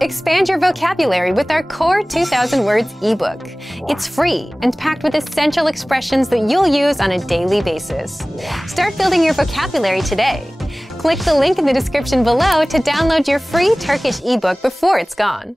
Expand your vocabulary with our Core 2000 Words ebook. It's free and packed with essential expressions that you'll use on a daily basis. Start building your vocabulary today. Click the link in the description below to download your free Turkish ebook before it's gone.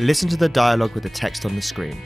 Listen to the dialogue with the text on the screen.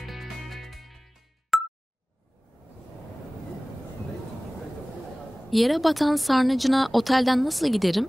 Yere batan sarnıcına otelden nasıl giderim?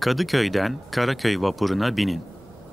Kadıköy'den Karaköy vapuruna binin.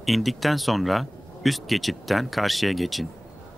İndikten sonra üst geçitten karşıya geçin.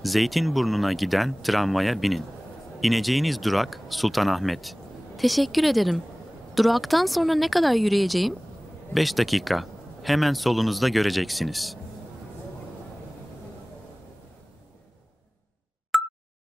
Zeytinburnu'na giden tramvaya binin. İneceğiniz durak Sultanahmet. Teşekkür ederim. Duraktan sonra ne kadar yürüyeceğim? 5 dakika. Hemen solunuzda göreceksiniz.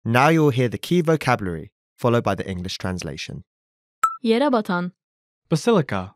Now you'll hear the key vocabulary, followed by the English translation. Yere batan. Basilica,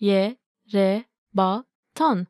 Ye, re, ba, tan.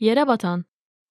Yere batan.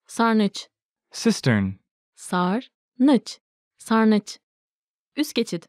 Sarnıç. cistern, Sar, nıç. Sarnıç. Üst geçit.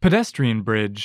pedestrian bridge,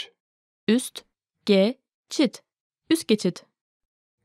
Üst, ge, çit. Üst geçit.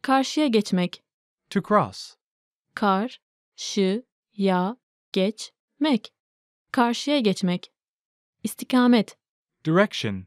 Karşıya geçmek. to cross, Kar, şı, ya, geç, mek. Karşıya geçmek. İstikamet. direction,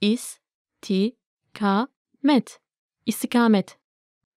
İs, ti, ka, met. İstikamet.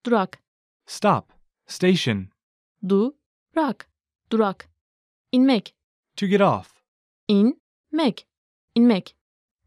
Durak. stop, station, Du, rak. Durak. İnmek. to get off, İn, mek. İnmek.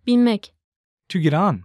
Binmek. to get on,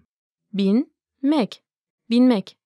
Bin, mek. Binmek.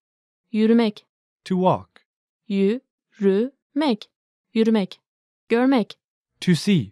Yürümek. to walk, Yürümek. Yürümek. Görmek. to see.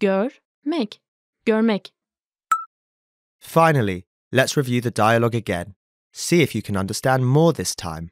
Görmek. Görmek. Finally, let's review the dialogue again. See if you can understand more this time.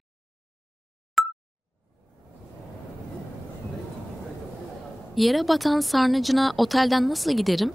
Yere batan sarnıcına otelden nasıl giderim?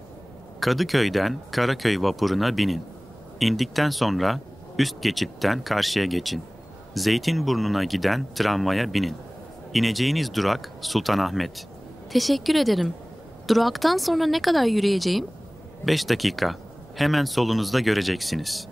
Kadıköy'den Karaköy vapuruna binin. İndikten sonra üst geçitten karşıya geçin. Zeytinburnu'na giden tramvaya binin. İneceğiniz durak Sultanahmet. Teşekkür ederim. Duraktan sonra ne kadar yürüyeceğim? 5 dakika. Hemen solunuzda göreceksiniz.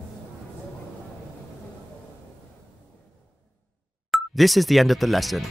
This is the end of the lesson.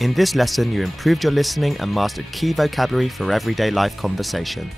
In this lesson, you improved your listening and mastered key vocabulary for everyday life conversation.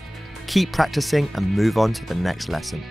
Keep practicing and move on to the next lesson.